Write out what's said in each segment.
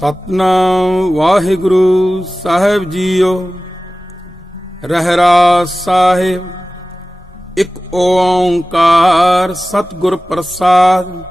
ਸਤਨਾਮ ਵਾਹਿਗੁਰੂ ਸਾਹਿਬ ਜੀਓ ਰਹਿਰਾ ਸਾਹਿਬ, ਇੱਕ ਓੰਕਾਰ ਸਤਿਗੁਰ ਪ੍ਰਸਾਦ,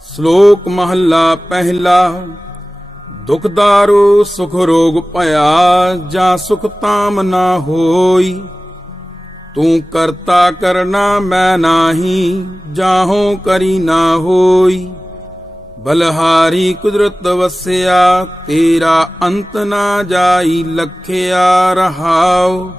ਸ਼ਲੋਕ ਮਹੱਲਾ ਪਹਿਲਾ, ਦੁਖ ਦਾਰੂ, ਸੁਖ ਰੋਗ ਭਇਆ, ਜਾਂ ਸੁਖ ਤਾਮ ਨਾ ਹੋਈ। ਤੂੰ ਕਰਤਾ ਕਰਨਾ ਮੈਂ ਨਾਹੀ ਜਾਹੋ ਕਰੀ ਨਾ ਹੋਈ। ਬਲਹਾਰੀ ਕੁਦਰਤ ਵਸਿਆ, ਤੇਰਾ ਅੰਤ ਨਾ ਜਾਈ ਲਖਿਆ ਰਹਾਉ।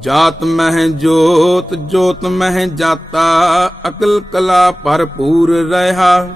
ਜਾਤ ਮਹਿ ਜੋਤ ਜੋਤ ਮਹਿ ਜਾਤਾ, ਅਕਲ ਕਲਾ ਭਰਪੂਰ ਰਹਾ।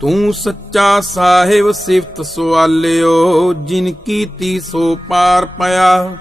ਤੂੰ ਸੱਚਾ ਸਾਹਿਬ ਸਿਫਤ ਸਵਾਲਿਓ, ਜਿਨ ਕੀਤੀ ਸੋ ਪਾਰ ਪਿਆ।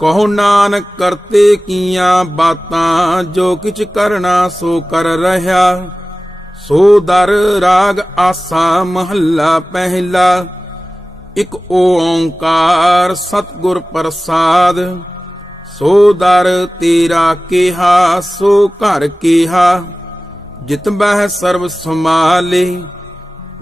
ਕਹੋ ਨਾਨਕ ਕਰਤੇ ਕੀਆਂ ਬਾਤਾਂ, ਜੋ ਕਿਛ ਕਰਨਾ ਸੋ ਕਰ ਰਹਾ। ਸੋ ਦਰ ਰਾਗ ਆਸਾ ਮਹੱਲਾ ਪਹਿਲਾ, ਇੱਕ ਓੰਕਾਰ ਸਤਿਗੁਰ ਪ੍ਰਸਾਦ। ਸੋ ਦਰ ਤੇਰਾ ਕਿਹਾ, ਸੋ ਘਰ ਕਿਹਾ, ਜਿਤ ਬਹਿ ਸਰਬ ਸਮਾਲੇ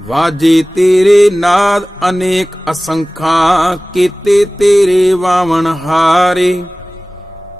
ਵਾਜੇ ਤੇਰੇ ਨਾਦ ਅਨੇਕ ਅਸੰਖਾ, ਕੀਤੇ ਤੇਰੇ ਵਾਵਣ ਹਾਰੇ।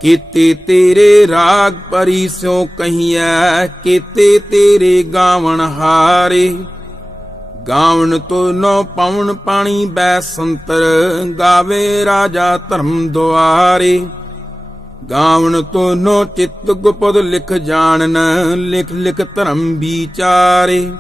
ਕੀਤੇ ਤੇਰੇ ਰਾਗ ਪਰੀ ਸਿਉ ਕਹੀਐ, ਕੀਤੇ ਤੇਰੇ ਗਾਵਣ ਹਾਰੇ। ਗਾਵਣ ਤੋ ਨੋ ਪਵਨ ਪਾਣੀ ਬੈ ਸੰਤਰ, ਗਾਵੇ ਰਾਜਾ ਧਰਮ ਦੁਆਰੇ। ਗਾਵਣ ਤੋ ਨੋ ਚਿਤ ਗੁਪਦ ਲਿਖ ਜਾਣਨ, ਲਿਖ ਲਿਖ ਧਰਮ ਵਿਚਾਰੇ।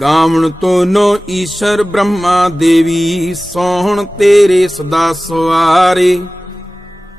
ਗਾਵਣ ਤੋ ਨੋ ਈਸ਼ਰ ਬ੍ਰਹਮਾ ਦੇਵੀ, ਸੋਹਣ ਤੇਰੇ ਸਦਾ ਸਵਾਰੇ।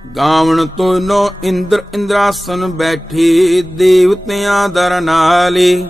ਗਾਵਣ ਤੋ ਨੋ ਇੰਦਰ ਇੰਦਰਾਸਨ ਬੈਠੇ ਦੇਵਤਿਆਂ ਦਰ ਨਾਲੇ।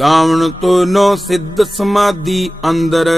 ਗਾਵਣ ਤੋ ਨੋ ਸਿੱਧ ਸਮਾਧੀ ਅੰਦਰ,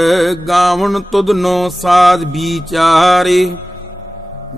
ਗਾਵਣ ਤੁਧ ਨੋ ਸਾਧ ਵਿਚਾਰੇ।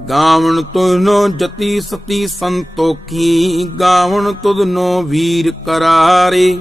ਗਾਵਣ ਤੋ ਨੋ ਜਤੀ ਸਤੀ ਸੰਤੋਖੀ, ਗਾਵਣ ਤੁਧ ਨੋ ਵੀਰ ਕਰਾਰੇ।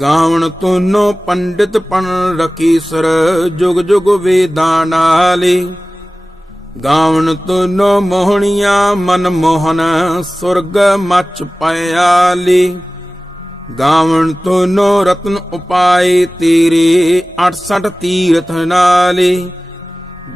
ਗਾਵਣ ਤੋ ਨੋ ਪੰਡਿਤ ਪਣ ਰਕੀਸਰ ਜੁਗ ਜੁਗ ਵੇਦਾਂ ਨਾਲੇ। ਗਾਵਣ ਤੁਨੋ ਮੋਹਣੀਆਂ ਮਨ ਮੋਹਨ, ਸੁਰਗ ਮਚ ਪਿਆਲੀ ਗਾਵਣ ਤੁਨੋ ਰਤਨ ਉਪਾਏ ਤੇਰੇ 68 ਤੀਰਥ ਨਾਲੇ।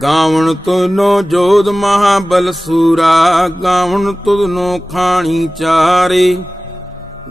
ਗਾਵਣ ਤੁਨੋ ਜੋਧ ਮਹਾਬਲ ਸੂਰਾ, ਗਾਵਣ ਤੁਨੋ ਖਾਣੀ ਚਾਰੇ।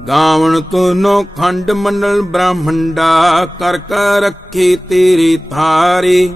ਗਾਵਣ ਤੁਨੋ ਖੰਡ ਮੰਡਲ ਬ੍ਰਹਮੰਡਾ, ਕਰ ਕਰ ਰੱਖੇ ਤੇਰੇ ਥਾਰੇ।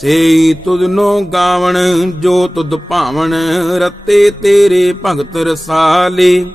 ਸੇਈ ਤੁਧਨੋ ਗਾਵਣ, ਜੋ ਤੁਧ ਭਾਵਨ ਰਤੇ ਤੇਰੇ ਭਗਤ ਰਸਾਲੇ।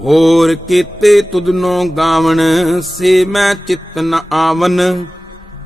ਹੋਰ ਕੀਤੇ ਤੁਧਨੋ ਗਾਵਣ, ਸੇ ਮੈਂ ਚਿਤ ਨ ਆਵਨ।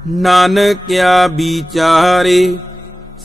ਨਾਨਕਿਆ ਵਿਚਾਰੇ,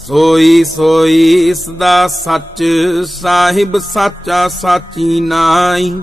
ਸੋਈ ਸੋਈ ਸਦਾ ਸੱਚ, ਸਾਹਿਬ ਸਾਚਾ ਸਾਚੀ ਨਾਈ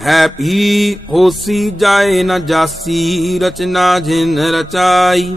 ਹੈ ਵੀ ਹੋਸੀ ਜਾਏ ਨ ਜਾਸੀ, ਰਚਨਾ ਜਿਨ ਰਚਾਈ।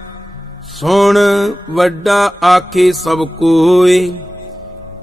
ਸੁਣ ਵੱਡਾ ਆਖੇ ਸਭ ਕੋਏ,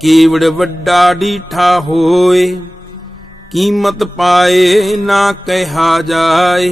ਕੀਵੜ ਵੱਡਾ ਡੀਠਾ ਹੋਏ, ਕੀਮਤ ਪਾਏ ਨਾ ਕਹਾ ਜਾਏ,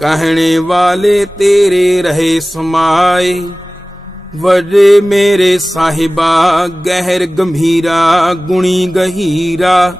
ਕਹਿਣੇ ਵਾਲੇ ਤੇਰੇ ਰਹੇ ਸਮਾਏ, ਵਜੇ ਮੇਰੇ ਸਾਹਿਬਾ ਗਹਿਰ ਗੰਭੀਰਾ, ਗੁਣੀ ਗਹੀਰਾ,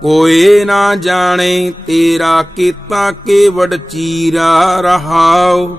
ਕੋਏ ਨਾ ਜਾਣੇ ਤੇਰਾ, ਕੀਤਾ ਕੇਵੜ ਚੀਰਾ ਰਹਾਓ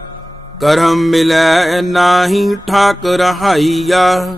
ਕਰਮ ਮਿਲੈ ਨਾਹੀ ਠਾਕ ਰਹਾਈਆ।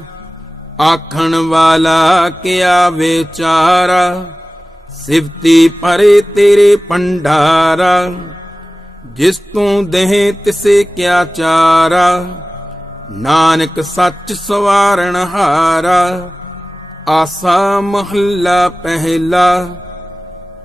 ਆਖਣ ਵਾਲਾ ਕਿਆ ਵਿਚਾਰਾ, ਸਿਫਤੀ ਪਰੇ ਤੇਰੇ ਭੰਡਾਰਾ। ਜਿਸ ਤੂੰ ਦੇਹ ਤਿਸੇ ਕਿਆ ਚਾਰਾ, ਨਾਨਕ ਸੱਚ ਸਵਾਰਣ ਹਾਰਾ। ਆਸਾ ਮਹੱਲਾ ਪਹਿਲਾ,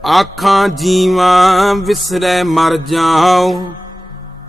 ਆਖਾਂ ਜੀਵਾਂ ਵਿਸਰੈ ਮਰ ਜਾਉ।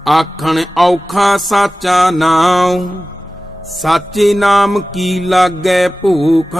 ਆਖਣ ਔਖਾ ਸਾਚਾ ਨਾਉ, ਸਾਚੇ ਨਾਮ ਕੀ ਲਾਗੈ ਭੂਖ?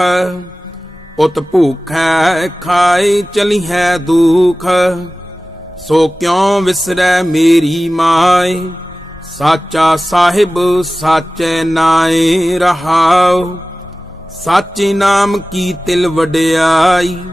ਉਤ ਭੂਖੈ ਖਾਏ ਚਲੀ ਹੈ ਦੁਖ। ਸੋ ਕਿਉ ਵਿਸਰੈ ਮੇਰੀ ਮਾਏ? ਸਾਚਾ ਸਾਹਿਬ ਸਾਚੈ ਨਾਏ ਰਹਾਉ। ਸਾਚੇ ਨਾਮ ਕੀ ਤਿਲ ਵਡਿਆਈ?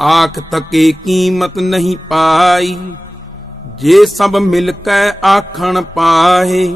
ਆਖ ਤਕੇ ਕੀਮਤ ਨਹੀਂ ਪਾਈ। ਜੇ ਸਭ ਮਿਲ ਕੇ ਆਖਣ ਪਾਏ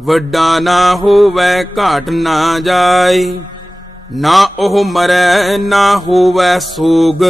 ਵੱਡਾ ਨਾ ਹੋਵੇ, ਘਾਟ ਨਾ ਜਾਏ ਨਾ ਉਹ ਮਰੈ, ਨਾ ਹੋਵੇ ਸੋਗ,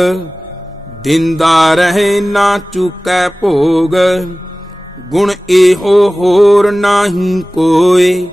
ਦਿੰਦਾ ਰਹੇ, ਨਾ ਚੁਕੈ ਭੋਗ, ਗੁਣ ਇਹੋ ਹੋਰ ਨਾਹੀ ਕੋਏ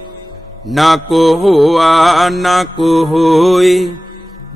ਨਾ ਕੋ ਹੋਆ, ਨਾ ਕੋ ਹੋਏ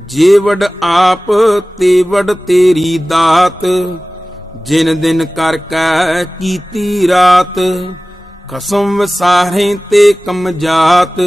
ਜੇ ਵਡ ਆਪ ਤੇ ਵਡ ਤੇਰੀ ਦਾਤ ਜਿਨ ਦਿਨ ਕਰ ਕੈ ਕੀਤੀ ਰਾਤ, ਕਸਮ ਵਿਸਾਰੇ ਤੇ ਕਮ ਜਾਤ।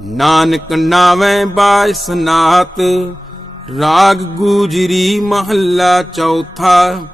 ਨਾਨਕ ਨਾਵੇਂ ਬਾਇਸ ਨਾਤ ਰਾਗ ਗੂਜਰੀ ਮਹੱਲਾ ਚੌਥਾ।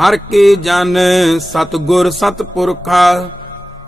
ਹਰ ਕੇ ਜਨ ਸਤਗੁਰ ਸਤਪੁਰਖਾ,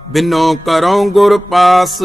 ਬਿਨੋ ਕਰਉ ਗੁਰ ਪਾਸ।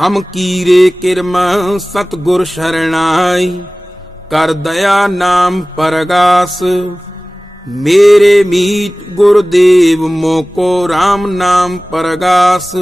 ਹਮ ਕੀਰੇ ਕਿਰਮ ਸਤਗੁਰ ਸ਼ਰਣਾਈ, ਕਰ ਦਇਆ ਨਾਮ ਪਰਗਾਸ। ਮੇਰੇ ਮੀਤ ਗੁਰਦੇਵ ਮੋਕੋ RAM ਨਾਮ ਪਰਗਾਸ।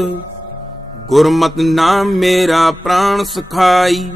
ਗੁਰਮਤ ਨਾਮ ਮੇਰਾ ਪ੍ਰਾਣ ਸਖਾਈ।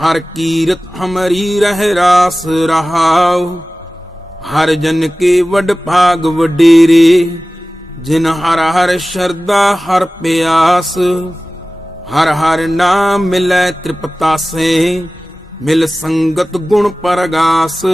ਹਰ ਕੀਰਤ ਹਮਰੀ ਰਹਿ ਰਾਸ ਰਹਾਉ। ਹਰ ਜਨ ਕੇ ਵਡ ਭਾਗ ਵਡੇਰੇ। ਜਿਨ ਹਰ ਹਰ ਸ਼ਰਦਾ ਹਰ ਪਿਆਸ। ਹਰ ਹਰ ਨਾਮ ਮਿਲੈ ਤ੍ਰਿਪਤਾਸੇ। ਮਿਲ ਸੰਗਤ ਗੁਣ ਪਰਗਾਸ।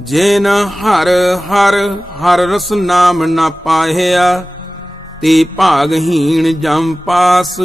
ਜਿਨ ਹਰ ਹਰ ਹਰ ਰਸ ਨਾਮ ਨਾ ਪਾਹਿਆ, ਤੇ ਭਾਗਹੀਣ ਜਮ ਪਾਸ।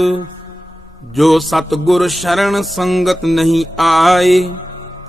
ਜੋ ਸਤਗੁਰ ਸ਼ਰਨ ਸੰਗਤ ਨਹੀਂ ਆਏ,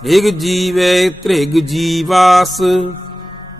ਤ੍ਰਿਗ ਜੀਵੇ ਤ੍ਰਿਗ ਜੀਵਾਸ।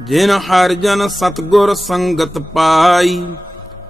ਜਿਨ ਹਰ ਜਨ ਸਤਗੁਰ ਸੰਗਤ ਪਾਈ,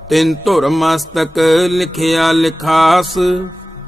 ਤਿਨ ਧੁਰ ਮਸਤਕ ਲਿਖਿਆ ਲਿਖਾਸ।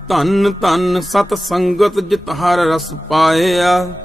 ਧੰਨ ਧੰਨ ਸਤ ਸੰਗਤ ਜਿਤ ਹਰ ਰਸ ਪਾਇਆ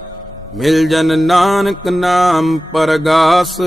ਮਿਲ ਜਨ ਨਾਨਕ ਨਾਮ ਪਰਗਾਸ,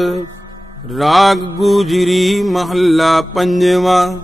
ਰਾਗ ਗੁਜਰੀ ਮਹੱਲਾ ਪੰਜਵਾ।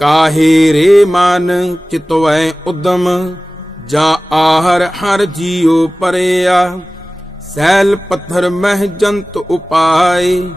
ਕਾਹੇ ਰੇ ਮਨ ਚਿਤਵੈ ਉਦਮ, ਜਾ ਆਹਰ ਹਰ ਜੀਉ ਪਰਿਆ। ਸੈਲ ਪੱਥਰ ਮਹਿ ਜੰਤ ਉਪਾਏ,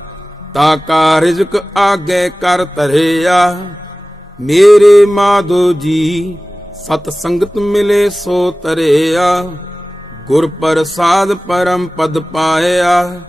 ਤਾ ਕਾ ਰਿਜ਼ਕ ਆਗੇ ਕਰ ਧਰਿਆ। ਮੇਰੇ ਮਾਧੋ ਜੀ, ਸਤ ਸੰਗਤ ਮਿਲੇ ਸੋ ਤਰਿਆ ਗੁਰ ਪ੍ਰਸਾਦ ਪਰਮ ਪਦ ਪਾਇਆ,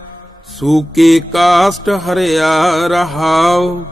ਸੂਕੇ ਕਾਸ਼ਟ ਹਰਿਆ ਰਹਾਉ।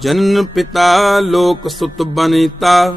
ਜਨ ਪਿਤਾ ਲੋਕ ਸੁਤ ਬਨਿਤਾ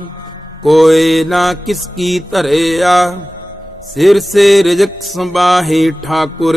ਕੋਏ ਨਾ ਕਿਸ ਕੀ ਧਰਿਆ। ਸਿਰ ਸੇ ਰਿਜਕ ਸੰਬਾਹੇ ਠਾਕੁਰ,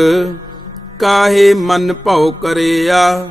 ਕਾਹੇ ਮਨ ਭਉ ਕਰਿਆ।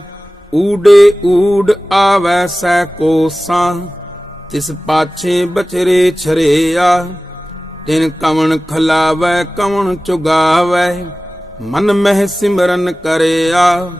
ਊਡੇ ਊਡ ਆਵੈ ਸੈ ਕੋਸਾਂ ਤਿਸ ਪਾਛੇ ਬਚਰੇ ਛਰਿਆ। ਤਿਨ ਕਵਣ ਖਲਾਵੈ ਕਵਣ ਚੁਗਾਵੈ, ਮਨ ਮਹਿ ਸਿਮਰਨ ਕਰਿਆ,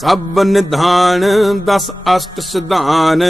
ਸਭ ਨਿਧਾਨ ਦਸ ਅਸ਼ਟ ਸਿਧਾਨ,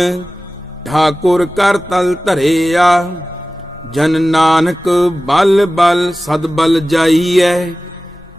ਠਾਕੁਰ ਕਰ ਤਲ ਧਰਿਆ। ਜਨ ਨਾਨਕ ਬਲ ਬਲ ਸਦ ਬਲ ਜਾਈਐ,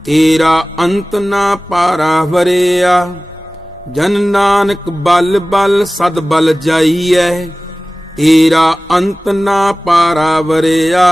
ਤੇਰਾ ਅੰਤ ਨਾ ਪਾਰਾ ਵਰਿਆ। ਜਨ ਨਾਨਕ ਬਲ ਬਲ ਸਦ ਬਲ ਜਾਈਐ ਤੇਰਾ ਅੰਤ ਨਾ ਪਾਰਾ ਵਰਿਆ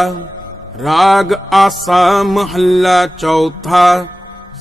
ਰਾਗ ਆਸਾ ਮਹੱਲਾ ਚੌਥਾ,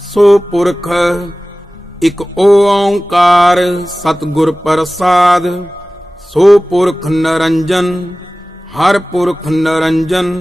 ਸੋ ਪੁਰਖ ਇਕ ਓੰਕਾਰ ਸਤਿਗੁਰ ਪ੍ਰਸਾਦ, ਸੋ ਪੁਰਖ ਨਰੰਜਨ, ਹਰ ਪੁਰਖ ਨਰੰਜਨ,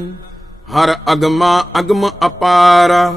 ਹਰ ਅਗਮਾ ਅਗਮ ਅਪਾਰਾ,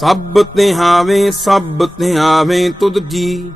ਸਭ ਤਿਹਾਵੇਂ ਸਭ ਤਿਹਾਵੇਂ ਤੁਧ ਜੀ,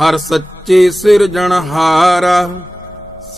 ਹਰ ਸੱਚੇ ਸਿਰਜਣਹਾਰਾ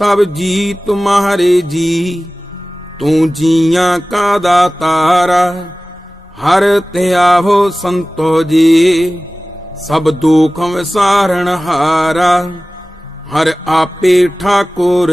ਸਭ ਜੀ ਤੁਮਾਰੇ ਜੀ। ਤੂੰ ਜੀਆਂ ਕਾ ਦਾਤਾਰਾ ਹਰ ਧਿਆਵੋ ਸੰਤੋ ਜੀ ਸਭ ਦੁਖ ਵਿਸਾਰਣ ਹਾਰਾ। ਹਰ ਆਪੇ ਠਾਕੁਰ,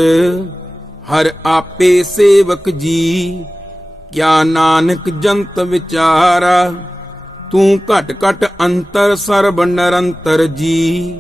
ਹਰ ਆਪੇ ਸੇਵਕ ਜੀ। ਕਿਆ ਨਾਨਕ ਜੰਤ ਵਿਚਾਰਾ? ਤੂੰ ਘਟ ਘਟ ਅੰਤਰ ਸਰਬ ਨਿਰੰਤਰ ਜੀ।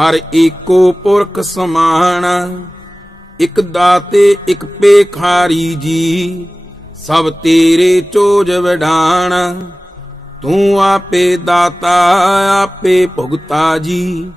ਹਰ ਏਕੋ ਪੁਰਖ ਸਮਾਨ। ਇਕ ਦਾਤੇ, ਇਕ ਪੇਖਾਰੀ ਜੀ, ਸਭ ਤੇਰੇ ਚੋਜ ਵਡਾਣ। ਤੂੰ ਆਪੇ ਦਾਤਾ, ਆਪੇ ਭੁਗਤਾ ਜੀ,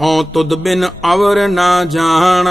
ਹਉ ਤੁਧ ਬਿਨ ਅਵਰ ਨਾ ਜਾਣ।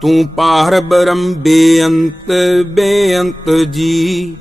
ਤੂੰ ਪਾਰ ਬ੍ਰਹਮ ਬੇਅੰਤ ਬੇਅੰਤ ਜੀ,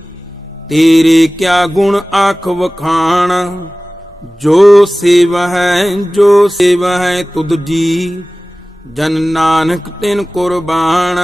ਤੇਰੇ ਕਿਆ ਗੁਣ ਆਖ ਵਖਾਣ। ਜੋ ਸੇਵਾ ਹੈ, ਜੋ ਸੇਵਾ ਹੈ ਤੁਧ ਜੀ ਜਨ ਨਾਨਕ ਤਿਨ ਕੁਰਬਾਨ,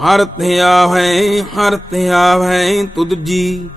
ਹਰ ਧਿਆ ਹੈ ਹਰ ਧਿਆ ਹੈ ਤੁਧ ਜੀ।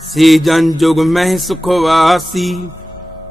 ਸੇ ਜਨ ਜੁਗ ਮਹਿ ਸੁਖ ਵਾਸੀ,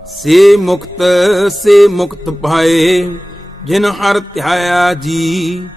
ਸੇ ਮੁਕਤ ਸੇ ਮੁਕਤ ਪਾਏ, ਜਿਨ ਹਰ ਧਿਆਇਆ ਜੀ।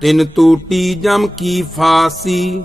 ਤਿਨ ਟੂਟੀ ਜਮ ਕੀ ਫਾਸੀ,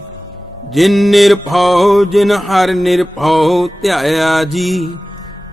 ਜਿਨ ਨਿਰਭਉ, ਜਿਨ ਹਰ ਨਿਰਭਉ ਧਿਆਇਆ ਜੀ।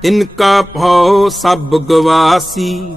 ਤਿਨ ਕਾ ਭਉ ਸਭ ਗਵਾਸੀ।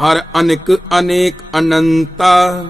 ਹਰ ਅਨਕ, ਅਨੇਕ ਅਨੰਤਾ।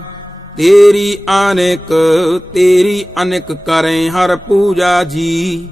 ਤੇਰੀ ਅਨੇਕ ਤੇਰੀ ਅਨੇਕ ਕਰੇ ਹਰ ਪੂਜਾ ਜੀ।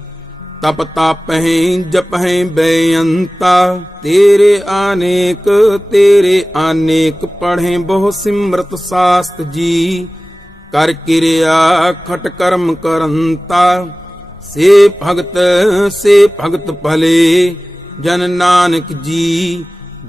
ਤਪ ਤਾਪਹਿ ਜਪਹਿ ਬੇਅੰਤਾ। ਤੇਰੇ ਅਨੇਕ ਤੇਰੇ ਅਨੇਕ ਪੜ੍ਹੇ ਬਹੁ ਸਿਮਰਤ ਸਾਸਤ ਜੀ। ਕਰ ਕਿਰਿਆ, ਖਟ ਕਰਮ ਕਰੰਤਾ। ਸੇ ਭਗਤ ਸੇ ਭਗਤ ਭਲੇ, ਜਨ ਨਾਨਕ ਜੀ।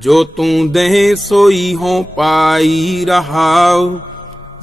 ਜੋ ਤੂੰ ਦੇਹ ਸੋਈ ਹੋ ਪਾਈ ਰਹਾਉ,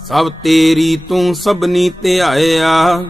ਸਭ ਤੇਰੀ ਤੂੰ ਸਭਨੀ ਧਿਆਇਆ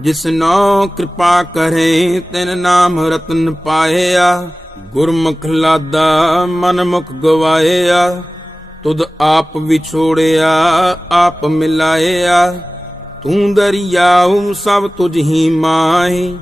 ਜਿਸਨੋ ਕਿਰਪਾ ਕਰੇ, ਤਿਨ ਨਾਮ ਰਤਨ ਪਾਇਆ। ਗੁਰਮੁਖ ਲਾਦਾ ਮਨ ਮੁਖ ਗਵਾਇਆ। ਤੁਧ ਆਪ ਵਿਛੋੜਿਆ, ਆਪ ਮਿਲਾਇਆ। ਤੂੰ ਦਰਿਆਉ, ਸਭ ਤੁਝ ਹੀ ਮਾਹੀ।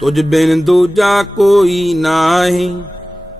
ਤੁਝ ਬਿਨ ਦੂਜਾ ਕੋਈ ਨਾਹੀ।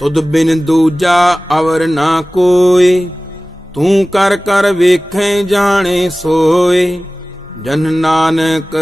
ਤੁਧ ਬਿਨ ਦੂਜਾ ਅਵਰ ਨਾ ਕੋਏ ਤੂੰ ਕਰ ਕਰ ਵੇਖੇ ਜਾਣੇ ਸੋਏ। ਜਨ ਨਾਨਕ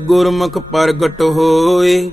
ਗੁਰਮੁਖ ਪ੍ਰਗਟ ਹੋਏ,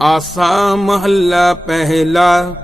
ਆਸਾ ਮਹੱਲਾ ਪਹਿਲਾ,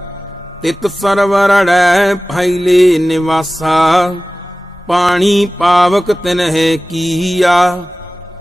ਤਿਤ ਸਰਵਰੜੈ ਫੈਲੇ ਨਿਵਾਸਾ। ਪਾਣੀ ਪਾਵਕ ਤਿਨਹਿ ਕੀਆ,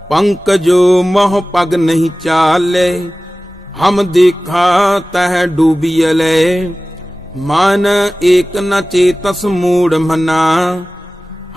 ਪੰਕਜੋ ਮੋਹ ਪਗ ਨਹੀਂ ਚਾਲੇ। ਹਮ ਦੇਖਾ ਤਹ ਡੂਬੀਲੇ ਮਨ ਏਕ ਨ ਚੇਤਸ ਮੂੜ ਮਨਾ।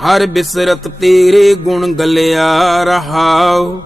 ਹਰ ਬਿਸਰਤ ਤੇਰੇ ਗੁਣ ਗਲਿਆ ਰਹਾਉ।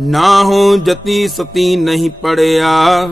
ਨਾ ਹੋ ਜਤੀ ਸਤੀ ਨਹੀਂ ਪੜਿਆ।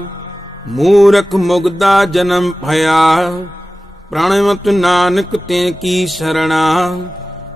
ਮੂਰਖ ਮੁਗਦਾ ਜਨਮ ਭਇਆ। ਪ੍ਰਾਣਵਤ ਨਾਨਕ ਤੇ ਕੀ ਸ਼ਰਣਾ।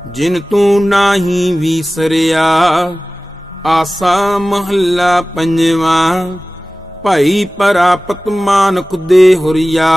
ਜਿਨ ਤੂੰ ਨਾਹੀ ਵੀਸਰਿਆ। ਆਸਾ ਮਹੱਲਾ ਪੰਜਵਾ। ਭਾਈ ਪਰਾਪਤ ਮਾਨੁਖ ਦੇ ਹੁਰੀਆ,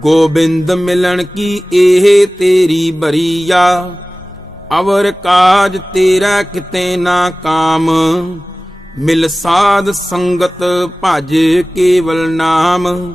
ਗੋਬਿੰਦ ਮਿਲਣ ਕੀ ਇਹ ਤੇਰੀ ਬਰੀਆ? ਅਵਰ ਕਾਜ ਤੇਰਾ ਕਿਤੇ ਨਾ ਕਾਮ, ਮਿਲ ਸਾਧ ਸੰਗਤ ਭਜ ਕੇਵਲ ਨਾਮ।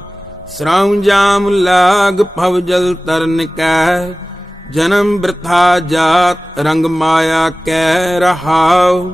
ਸ਼ਰਮ ਜਾਮ ਲਾਗ ਭਵ ਜਲ ਤਰਨ ਕੈ, ਜਨਮ ਬ੍ਰਥਾ ਜਾਤ ਰੰਗ ਮਾਇਆ ਕੈ ਰਹਾਉ।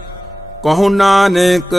ਕਹੋ ਨਾਨਕ,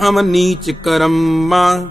ਹਮ ਨੀਚ ਕਰਮਾ,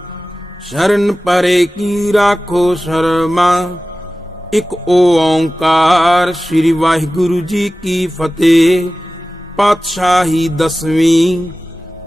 ਸ਼ਰਨ ਪਰੇ ਕੀ ਰਾਖੋ ਸ਼ਰਮਾ। ਇਕ ਓੰਕਾਰ ਸ੍ਰੀ ਵਾਹਿਗੁਰੂ ਜੀ ਕੀ ਫਤਿਹ, ਪਾਤਸ਼ਾਹੀ ਦਸਵੀਂ,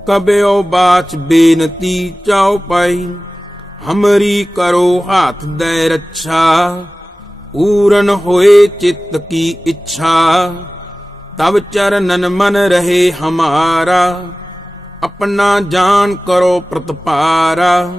ਕਬਿਓ ਬਾਚ ਬੇਨਤੀ ਚਾਉ ਪਾਈ। ਹਮਰੀ ਕਰੋ ਹਾਥ ਦੇ ਰੱਛਾ, ਪੂਰਨ ਹੋਏ ਚਿੱਤ ਕੀ ਇੱਛਾ। ਤਬ ਚਰਨਨ ਮਨ ਰਹੇ ਹਮਾਰਾ, ਆਪਣਾ ਜਾਨ ਕਰੋ ਪ੍ਰਤਪਾਰਾ।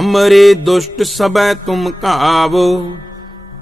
ਹਮਰੇ ਦੁਸ਼ਟ ਸਬੈ ਤੁਮ ਕਾਵੋ,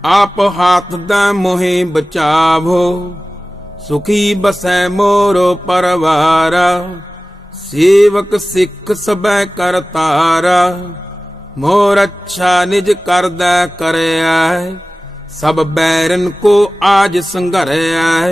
ਆਪ ਹਾਥ ਦਾ ਮੋਹਿ ਬਚਾਵੋ। ਸੁਖੀ ਬਸੈ ਮੋਰੋ ਪਰਵਾਰਾ, ਸੇਵਕ ਸਿੱਖ ਸਬੈ ਕਰਤਾਰਾ ਮੋਰ ਅੱਛਾ ਨਿਜ ਕਰਦਾ ਕਰਿਆ ਸਭ ਬੈਰਨ ਕੋ ਆਜ ਸੰਘਰਿਆ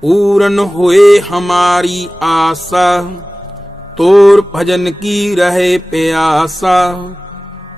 ਪੂਰਨ ਹੋਏ ਹਮਾਰੀ ਆਸਾ। ਤੋਰ ਭਜਨ ਕੀ ਰਹੇ ਪਿਆਸਾ।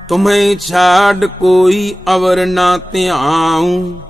ਤੁਮੇ ਛਾੜ ਕੋਈ ਅਵਰ ਨਾ ਧਿਆਉ।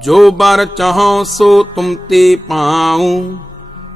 ਜੋ ਬਰ ਚਾਹੋ ਸੋ ਤੁਮ ਤੇ ਪਾਉ।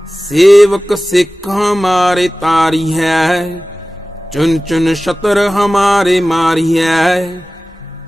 ਸੇਵਕ ਸਿੱਖ ਹਮਾਰੇ ਤਾਰੀ ਹੈ। ਚੁਨ ਚੁਨ ਸ਼ਤਰ ਹਮਾਰੇ ਮਾਰੀ ਹੈ।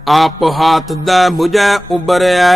ਆਪ ਹਾਥ ਦਾ ਮੁਝੈ ਉਬਰਿਆ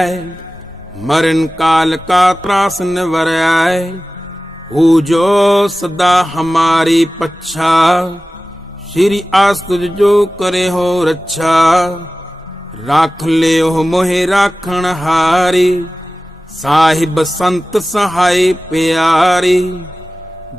ਮਰਨ ਕਾਲ ਕਾ ਤਰਾਸ ਨਿਵਰਿਆ ਹੋ ਜੋ ਸਦਾ ਹਮਾਰੀ ਪੱਛਾ, ਸ਼੍ਰੀ ਆਸਤੁਜ ਜੋ ਕਰੇ ਹੋ ਰੱਛਾ, ਰੱਖ ਲਿਓ ਮੋਹਿ ਰਾਖਣ ਹਾਰੇ, ਸਾਹਿਬ ਸੰਤ ਸਹਾਈ ਪਿਆਰੇ,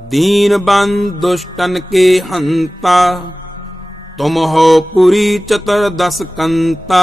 ਦੀਨ ਬੰਦ ਦੁਸ਼ਟਨ ਕੇ ਹੰਤਾ ਤੁਮ ਹੋ ਪੁਰੀ ਚਤਰ ਦਸ ਕੰਤਾ,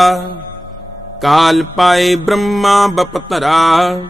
ਕਾਲ ਪਾਏ ਬ੍ਰਹਮਾ ਬਪਤਰਾ,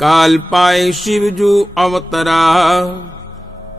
ਕਾਲ ਪਾਏ ਸ਼ਿਵ ਜੂ ਅਵਤਰਾ,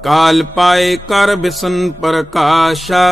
ਕਾਲ ਪਾਏ ਕਰ ਬਿਸਨ ਪ੍ਰਕਾਸ਼ਾ,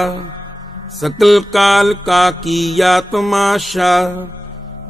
ਸਕਲ ਕਾਲ ਕਾ ਕੀਆ ਤਮਾਸ਼ਾ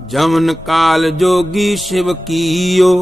ਜਮਨ ਕਾਲ ਜੋਗੀ ਸ਼ਿਵ ਕੀਓ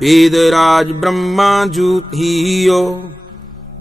ਵੇਦ ਰਾਜ ਬ੍ਰਹਮਾ ਜੂਤੀਓ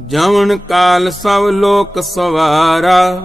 ਜਵਨ ਕਾਲ ਸਭ ਲੋਕ ਸਵਾਰਾ,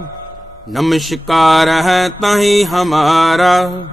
ਨਮਸਕਾਰ ਹੈ ਤਾਹੀ ਹਮਾਰਾ।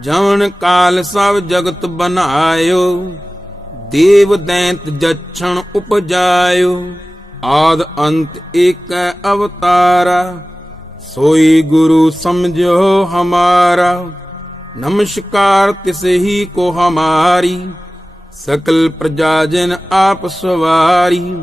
ਜਵਨ ਕਾਲ ਸਭ ਜਗਤ ਬਨਾਇਓ, ਦੇਵ ਦੈਂਤ ਜਛਣ ਉਪਜਾਇਓ। ਆਦ ਅੰਤ ਏਕ ਅਵਤਾਰਾ, ਸੋਈ ਗੁਰੂ ਸਮਝੋ ਹਮਾਰਾ। ਨਮਸਕਾਰ ਤਿਸੇ ਹੀ ਕੋ ਹਮਾਰੀ, ਸਕਲ ਪ੍ਰਜਾਜਨ ਆਪ ਸਵਾਰੀ।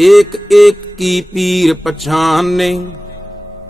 ਏਕ ਏਕ ਕੀ ਪੀਰ ਪਛਾਨੇ,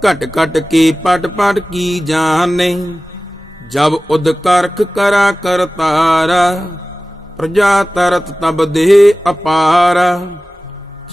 ਘਟ ਘਟ ਕੇ ਪਟ ਪਟ ਕੀ ਜਾਣੇ। ਜਬ ਉਦ ਕਰਖ ਕਰਾ ਕਰਤਾਰਾ ਪ੍ਰਜਾ ਤਰਤ ਤਬ ਦੇ ਅਪਾਰਾ।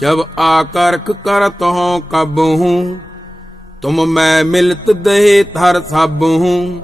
ਜਬ ਆਕਰਖ ਕਰਤ ਹੋ ਕਬਹੂ, ਤੁਮ ਮੈਂ ਮਿਲਤ ਦੇ ਥਰ ਸਭੂ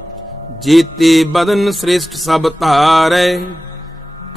ਜੀਤੇ ਬਦਨ ਸ੍ਰੇਸ਼ਟ ਸਭ ਧਾਰੈ,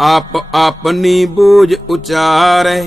ਆਪ ਆਪਣੀ ਬੋਝ ਉਚਾਰੈ।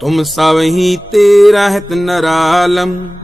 ਤੁਮ ਸਭ ਹੀ ਤੇ ਰਹਿਤ ਨਰਾਲਮ,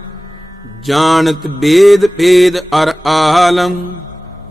ਜਾਣਤ ਬੇਦ ਭੇਦ ਅਰ ਆਲਮ,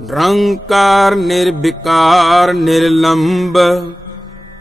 ਨਿਰੰਕਾਰ, ਨਿਰਵਿਕਾਰ, ਨਿਰਲੰਬ,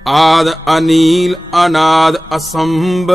ਆਦ ਅਨੀਲ, ਅਨਾਦ ਅਸੰਭ,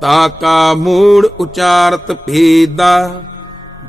ਤਾ ਕਾ ਮੂੜ ਉਚਾਰਤ ਭੇਦਾ,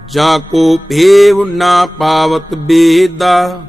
ਜਾ ਕੋ ਭੇਵ ਨਾ ਪਾਵਤ ਬੇਦਾ,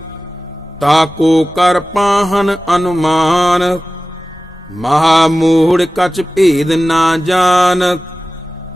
ਤਾ ਕੋ ਕਰ ਪਾਹਨ ਅਨੁਮਾਨ ਮਹਾ ਮੂੜ ਕਛ ਭੇਦ ਨਾ ਜਾਣਤ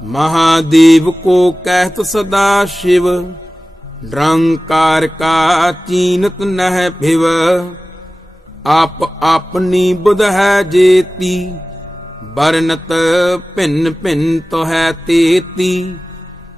ਮਹਾਦੇਵ ਕੋ ਕਹਿਤ ਸਦਾ ਸ਼ਿਵ। ਨਿਰੰਕਾਰ ਕਾ ਚੀਨਤ ਨਹਿ ਭਿਵ। ਆਪ ਆਪਣੀ ਬੁਧ ਹੈ ਜੇਤੀ। ਬਰਨਤ ਭਿੰਨ ਭਿੰਨ ਤੋ ਹੈ ਤੇਤੀ।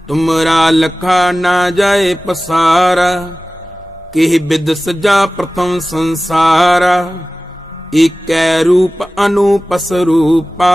ਤੁਮਰਾ ਲਖਾ ਨਾ ਜਾਏ ਪਸਾਰਾ। ਕਿਹ ਬਿਦ ਸਜਾ ਪ੍ਰਥਮ ਸੰਸਾਰਾ। ਏਕੈ ਰੂਪ ਅਨੂਪਸ ਰੂਪਾ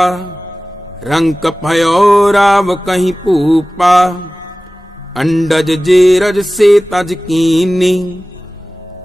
ਰੰਗ ਭਇਓ ਰਾਵ ਕਹੀਂ ਭੂਪਾ, ਅੰਡਜ ਜੇ ਰਜ ਸੇ ਤਜ ਕੀਨੀ,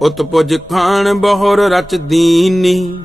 ਉਤਪੁਜ ਖਾਨ ਬਹੁਰ ਰਚ ਦੀਨੀ,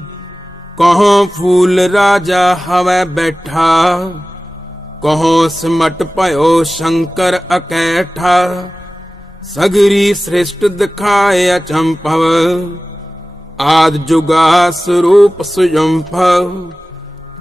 ਕਹੋ ਫੂਲ ਰਾਜਾ ਹਵੈ ਬੈਠਾ, ਕਹੋ ਸਮਟ ਭਇਓ ਸ਼ੰਕਰ ਅਕੈਠਾ, ਸਗਰੀ ਸ੍ਰਿਸ਼ਟ ਦਿਖਾਏ ਅਚੰਪਵ ਆਦ ਜੁਗਾ ਸਰੂਪ ਸੁਜੰਭਵ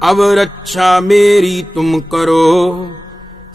ਅਬ ਰੱਛਾ ਮੇਰੀ ਤੁਮ ਕਰੋ,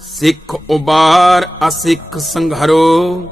ਸਿੱਖ ਉਬਾਰ ਅਸਿੱਖ ਸੰਘਰੋ,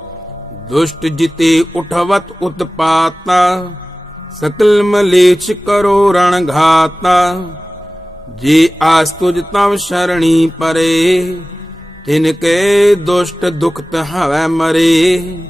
ਦੁਸ਼ਟ ਜਿਤੇ ਉਠਵਤ ਉਤਪਾਤਾ ਸਕਲ ਮਲੇਛ ਕਰੋ ਰਣ ਘਾਤਾ, ਜੇ ਆਸ ਤੁਜ ਤਵ ਸ਼ਰਣੀ ਪਰੇ, ਤਿਨ ਕੇ ਦੁਸ਼ਟ ਦੁਖਤ ਹਵੈ ਮਰੇ।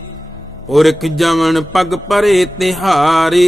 ਪੁਰਖ ਜਮਨ ਪਗ ਪਰੇ ਤਿਹਾਰੇ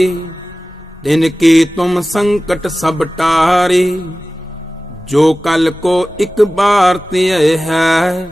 ਤਿਨ ਕੀ ਤੁਮ ਸੰਕਟ ਸਭ ਟਾਰੇ। ਜੋ ਕਲ ਕੋ ਇੱਕ ਬਾਰ ਤੇ ਹੈ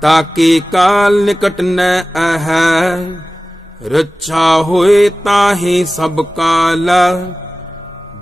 ਤਾਕੇ ਕਾਲ ਨਿਕਟ ਨ ਆਹੈ ਰੱਛਾ ਹੋਏ ਤਾਹੀ ਸਭ ਕਾਲ,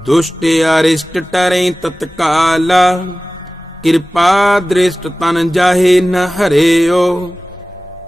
ਦੁਸ਼ਟ ਅਰਿਸ਼ਟ ਟਰੇ ਤਤਕਾਲ। ਕਿਰਪਾ ਦ੍ਰਿਸ਼ਟ ਤਨ ਜਾਹੇ ਨ ਹਰਿਓ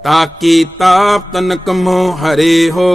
ਤਾਕੀ ਤਾਪ ਤਨ ਕਮੋ ਹਰੇ ਹੋ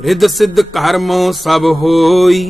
ਰਿਦ ਸਿੱਧ ਕਰਮੋ ਸਭ ਹੋਈ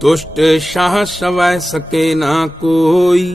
ਦੁਸ਼ਟ ਸ਼ਾਹ ਸਵੈ ਸਕੇ ਨਾ ਕੋਈ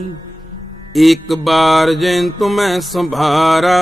ਇੱਕ ਬਾਰ ਜੈਨ ਤੁਮੈ ਸੰਭਾਰਾ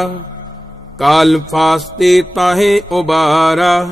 ਕਾਲ ਫਾਸਤੇ ਤਾਹੇ ਉਬਾਰਾ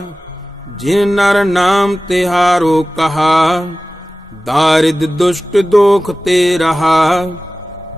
ਜਿਨ ਨਰ ਨਾਮ ਤਿਹਾਰੋ ਕਹਾ ਦਾਰਿਦ ਦੁਸ਼ਟ ਦੋਖ ਤੇ ਰਹਾ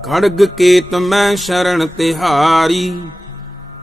ਖੜਗ ਕੇਤ ਮੈਂ ਸ਼ਰਣ ਤਿਹਾਰੀ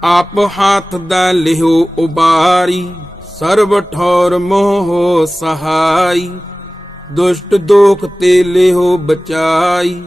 ਆਪ ਹਾਥ ਦਾ ਲਿਹੋ ਉਬਾਰੀ, ਸਰਬ ਠੌਰ ਮੋਹ ਸਹਾਈ। ਦੁਸ਼ਟ ਦੋਖ ਤੇ ਲਿਹੋ ਬਚਾਈ,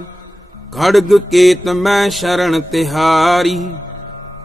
ਖੜਗ ਕੇਤ ਮੈਂ ਸ਼ਰਣ ਤਿਹਾਰੀ।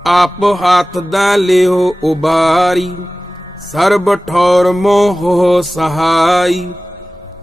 ਆਪ ਹਾਥ ਦਾ ਲਿਓ ਉਬਾਰੀ, ਸਰਬ ਠੌਰ ਮੋਹ ਸਹਾਈ।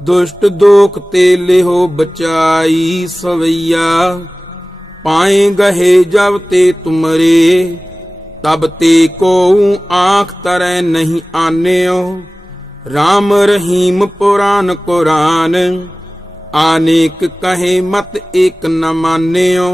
ਦੁਸ਼ਟ ਦੋਖ ਤੇ ਲਿਓ ਬਚਾਈ ਸਵਈਆ, ਪਾਏ ਗਹੇ ਜਬ ਤੇ ਤੁਮਰੇ। ਤਬ ਤੇ ਕੋ ਆਂਖ ਤਰੈ ਨਹੀਂ ਆਨਿਓ। RAM ਰਹੀਮ ਪੁਰਾਨ ਕੁਰਾਨ, ਆਨੇਕ ਕਹੇ ਮਤ ਏਕ ਨ ਮਾਨਿਓ।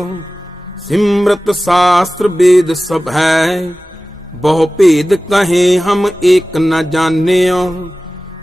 ਸਿਮਰਤ ਸ਼ਾਸਤਰ ਵੇਦ ਸਭ ਹੈ, ਬਹੁ ਭੇਦ ਕਹੇ ਹਮ ਏਕ ਨ ਜਾਣਿਓ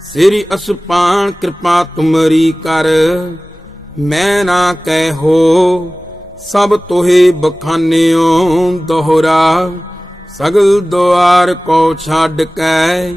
ਸ੍ਰੀ ਅਸਪਾਨ ਕਿਰਪਾ ਤੁਮਰੀ ਕਰ, ਮੈਂ ਨਾ ਕਹਿ ਹੋ ਸਭ ਤੋਹੇ ਬਖਾਨਿਓ ਦੋਹਰਾ। ਸਗਲ ਦੁਆਰ ਕੋ ਛੱਡ ਕੇ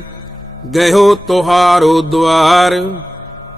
ਗਇਓ ਤੁਹਾਰੋ ਦੁਆਰ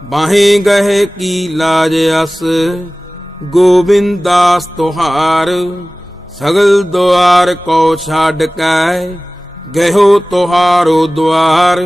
ਬਾਹੇ ਗਏ ਕੀ ਲਾਜ ਅਸ, ਗੋਬਿੰਦਾਸ ਤੁਹਾਰ। ਸਗਲ ਦੁਆਰ ਕੋ ਛੱਡ ਕੇ ਗਇਓ ਤੁਹਾਰੋ ਦੁਆਰ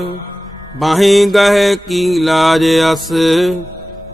ਬਾਹੇ ਗਏ ਕੀ ਲਾਜ ਅਸ,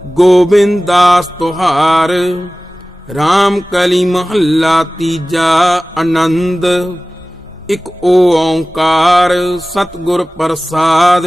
ਗੋਬਿੰਦਾਸ ਤੁਹਾਰ। RAM ਕਲੀ ਮਹੱਲਾ ਤੀਜਾ ਆਨੰਦ। ਇਕ ਓੰਕਾਰ ਸਤਿਗੁਰ ਪ੍ਰਸਾਦ,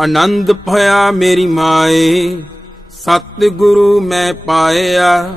ਆਨੰਦ ਭਇਆ ਮੇਰੀ ਮਾਏ, ਸਤਿਗੁਰੂ ਮੈਂ ਪਾਇਆ,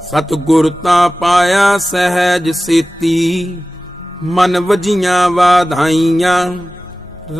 ਸਤਿਗੁਰ ਤਾਂ ਪਾਇਆ ਸਹਿਜ ਸੇਤੀ, ਮਨ ਵਜੀਆਂ ਵਾਧਾਈਆਂ,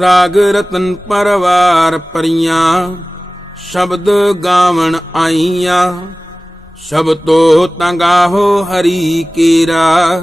ਰਾਗ ਰਤਨ ਪਰਵਾਰ ਪਰੀਆਂ, ਸ਼ਬਦ ਗਾਵਣ ਆਈਆਂ, ਸ਼ਬਦੋ ਤੰਗਾਹੋ ਹਰੀ ਕੇਰਾ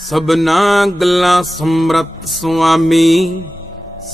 ਸਭਨਾ ਗੱਲਾਂ ਸਮਰਤ ਸੁਆਮੀ,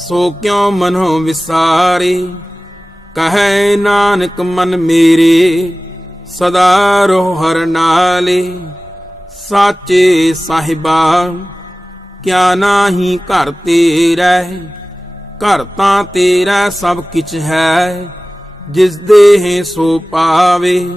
ਸੋ ਕਿਉ ਮਨੋ ਵਿਸਾਰੇ? ਕਹੈ ਨਾਨਕ ਮਨ ਮੇਰੇ, ਸਦਾ ਰੋ ਹਰ ਨਾਲੇ। ਸਾਚੇ ਸਾਹਿਬਾ, ਕਿਆ ਨਾਹੀ ਘਰ ਤੇਰਾ? ਘਰ ਤਾਂ ਤੇਰਾ ਸਭ ਕਿਛ ਹੈ, ਜਿਸ ਦੇ ਸੋ ਪਾਵੇ।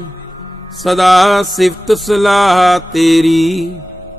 ਸਦਾ ਸਿਫਤ ਸਲਾਹ ਤੇਰੀ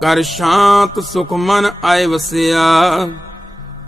ਕਰ ਸ਼ਾਂਤ ਸੁਖ ਮਨ ਆਏ ਵਸਿਆ,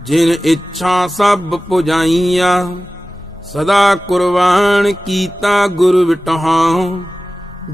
ਜਿਨ ਇੱਛਾ ਸਭ ਪੁਜਾਈਆਂ, ਸਦਾ ਕੁਰਬਾਨ ਕੀਤਾ ਗੁਰ ਵਿਟਹਾਂ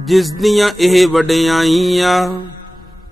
ਜਿਸ ਦੀਆਂ ਇਹ ਵਡਿਆਈਆਂ।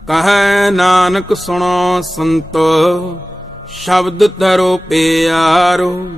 ਕਹੈ ਨਾਨਕ ਸੁਣੋ ਸੰਤੋ, ਸ਼ਬਦ ਧਰੋ ਪਿਆਰੋ,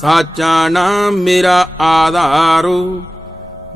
ਸਾਚਾ ਨਾਮ ਮੇਰਾ ਆਧਾਰੋ।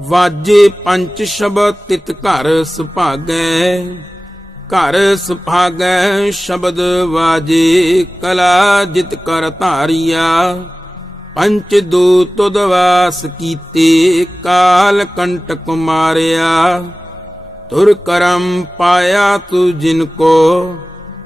ਵਾਜੇ ਪੰਚ ਸ਼ਬਦ ਤਿਤ ਘਰ ਸੁਭਾਗੈ ਘਰ ਸੁਭਾਗੈ ਸ਼ਬਦ ਵਾਜੇ, ਕਲਾ ਜਿਤ ਕਰ ਧਾਰਿਆ। ਪੰਚ ਦੂਤ ਤੁਧ ਕੀਤੇ, ਕਾਲ ਕੰਟਕ ਮਾਰਿਆ। ਤੁਰ ਕਰਮ ਪਾਇਆ ਤੂ ਜਿਨ ਕੋ,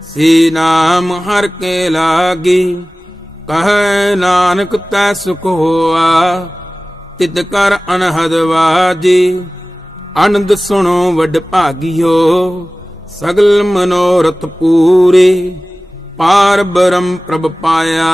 ਸੀ ਨਾਮ ਹਰ ਕੇ ਲਾਗੀ। ਕਹੈ ਨਾਨਕ ਤੈ ਸੁਖ ਹੋਆ, ਤਿਤ ਕਰ ਅਨਹਦ ਵਾਜੀ। ਆਨੰਦ ਸੁਣੋ ਵੱਡ ਭਾਗਿਓ ਸਗਲ ਮਨੋਰਥ ਪੂਰੇ, ਪਾਰ ਬ੍ਰਹਮ ਪ੍ਰਭ ਪਾਇਆ,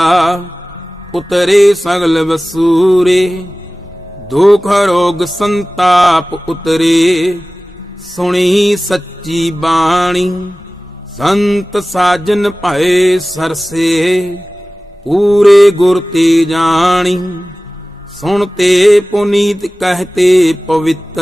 ਉਤਰੇ ਸਗਲ ਵਸੂਰੇ, ਦੁਖ ਰੋਗ ਸੰਤਾਪ ਉਤਰੇ, ਸੁਣੀ ਸੱਚੀ ਬਾਣੀ, ਸੰਤ ਸਾਜਨ ਭਏ ਸਰਸੇ, ਪੂਰੇ ਗੁਰ ਤੇ ਜਾਣੀ ਸੁਣਤੇ ਪੁਨੀਤ ਕਹਤੇ ਪਵਿੱਤ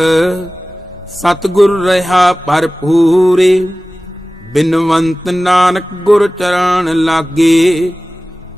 ਸਤਗੁਰ ਰਹਾ ਭਰਪੂਰੇ, ਬਿਨਵੰਤ ਨਾਨਕ ਗੁਰ ਚਰਨ ਲਾਗੇ,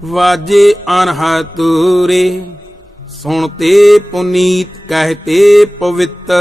ਵਾਜੇ ਅਨਹ ਤੂਰੇ ਸੁਣਤੇ ਪੁਨੀਤ ਕਹਤੇ ਪਵਿੱਤ,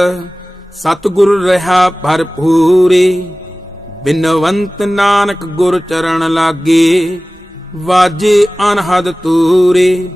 ਸਤਗੁਰ ਰਹਾ ਭਰਪੂਰੇ, ਬਿਨਵੰਤ ਨਾਨਕ ਗੁਰ ਚਰਨ ਲਾਗੇ, ਵਾਜੇ ਅਨਹਦ ਤੂਰੇ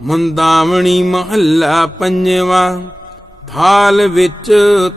ਮੁੰਦਾਵਣੀ ਮਹੱਲਾ ਪੰਜਵਾ ਥਾਲ ਵਿੱਚ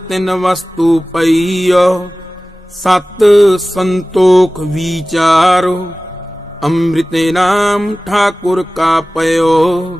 ਤਿੰਨ ਵਸਤੂ ਪਈਓ। ਸਤ ਸੰਤੋਖ ਵਿਚਾਰੋ। ਅੰਮ੍ਰਿਤ ਨਾਮ ਠਾਕੁਰ ਕਾ ਪਇਓ,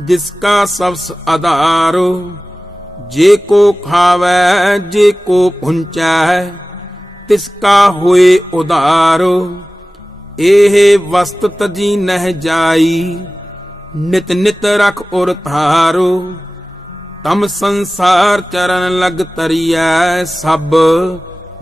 ਜਿਸ ਕਾ ਸਬਸ ਆਧਾਰੋ। ਜੇ ਕੋ ਖਾਵੈ, ਜੇ ਕੋ ਪੁੰਚੈ, ਤਿਸ ਕਾ ਹੋਏ ਉਧਾਰੋ। ਇਹ ਵਸਤ ਤਜੀ ਨਹਿ ਜਾਈ, ਨਿਤ ਨਿਤ ਰਖ ਉਰ ਧਾਰੋ। ਤਮ ਸੰਸਾਰ ਚਰਨ ਲਗ ਤਰੀਐ ਸਭ।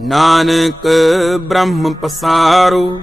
ਨਾਨਕ ਬ੍ਰਹਮ ਪਸਾਰੋ,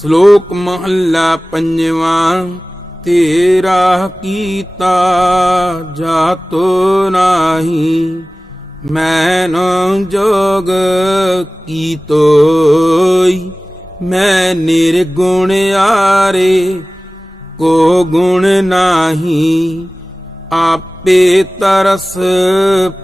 ਸ਼ਲੋਕ ਮਹੱਲਾ ਪੰਜਵਾਂ, ਤੇਰਾ ਕੀਤਾ ਜਾਤੋ ਨਾਹੀ, ਮੈਨੋ ਜੋਗ ਕੀਤੋਈ, ਮੈਂ ਨਿਰਗੁਣ ਆਰੇ, ਕੋ ਗੁਣ ਨਾਹੀ। ਆਪੇ ਤਰਸ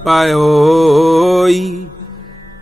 ਪਾਇਓਈ।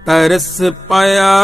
ਤਰਸ ਪਾਇਆ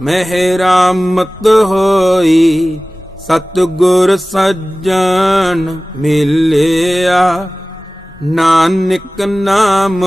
ਮਹਿਰਾਮਤ ਹੋਈ। ਸਤਗੁਰ ਸੱਜਣ ਮਿਲਿਆ। ਨਾਨਕ ਨਾਮ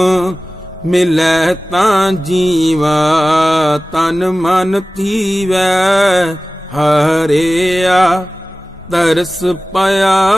ਮਿਲੈ ਤਾਂ ਜੀਵਾ, ਤਨ ਮਨ ਥੀਵੈ ਹਰਿਆ। ਤਰਸ ਪਾਇਆ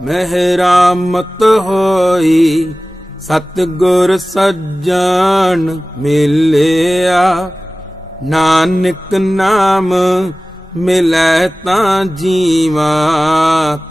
ਮਹਿਰਾਮਤ ਹੋਈ, ਸਤਗੁਰ ਸੱਜਣ ਮਿਲਿਆ। ਨਾਨਕ ਨਾਮ ਮਿਲੈ ਤਾਂ ਜੀਵਾ,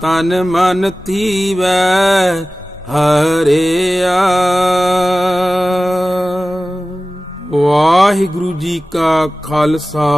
ਤਨ ਮਨ ਥੀਵੈ ਹਰਿਆ। ਵਾਹਿਗੁਰੂ ਜੀ ਕਾ ਖਾਲਸਾ,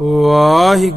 ਵਾਹਿਗੁਰੂ